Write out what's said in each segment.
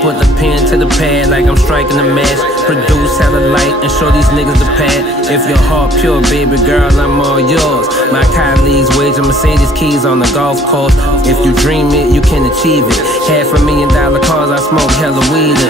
Put the pen to the pad like I'm striking a match. Produce light and show these niggas the pad. If your heart pure, baby girl, I'm all yours. My colleagues wager Mercedes keys on the golf course. If you dream it, you can achieve it. Half a million dollar cars, I smoke hella weed in.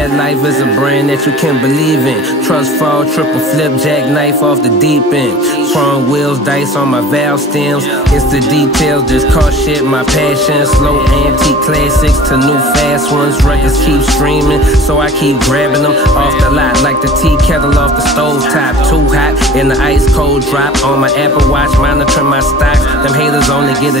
Life is a brand that you can believe in. Trust fall, triple flip, jackknife off the deep end. Chrome wheels, dice on my valve stems. It's the details, just car shit, my passion. Slow antique classics to new fast ones. Records keep streaming, so I keep grabbing them off the lot like the tea kettle off the stove top. Too hot in the ice cold drop on my Apple Watch, monitoring my stocks. Them haters only get a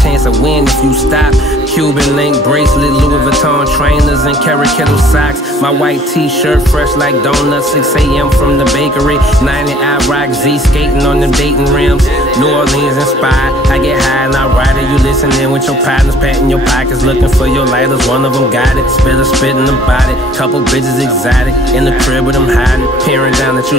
chance to win if you stop. Cuban link bracelet, Louis Vuitton trainers, and Kerry Kittles socks. My white t-shirt fresh like donuts 6 a.m. from the bakery 90 IROC-Z skating on the Dayton rims New Orleans inspired I get high and I ride it You listening with your partners Patting your pockets Looking for your lighters One of them got it Spitta spitting about it Couple bitches exotic In the crib with them hiding Peering down at you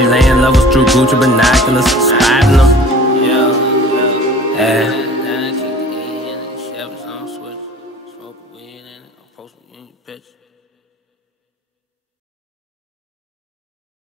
laying levels Through Gucci binoculars Spotting them Yeah